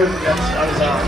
hören jetzt langsam.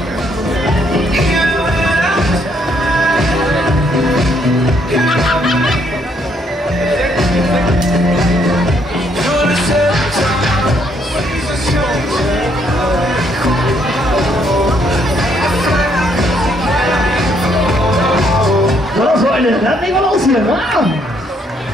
So, Freunde, dann legen wir los hier, wa?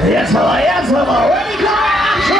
Jetzt aber, jetzt aber. Ready, go, action!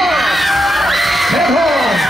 Tempo! So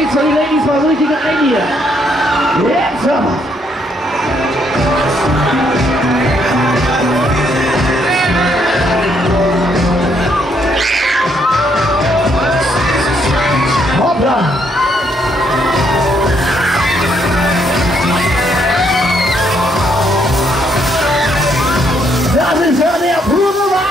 Heiz und die Ladies so richtig ein hier. Jetzt aber!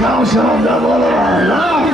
calça da bola lá.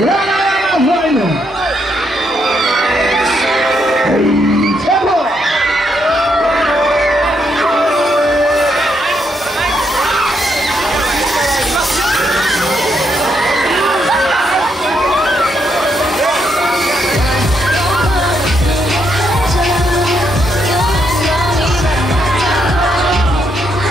Ela vai, meu.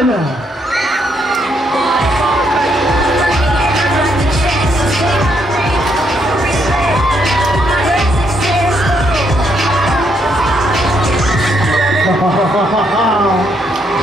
Los hier, Freunde!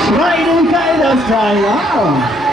Schreien wie geil das Wow.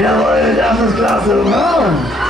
Jawohl, das ist klasse. Wow.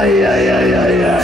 Eieieiei.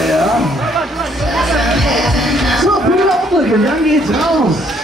So, Pull up dann geht's raus.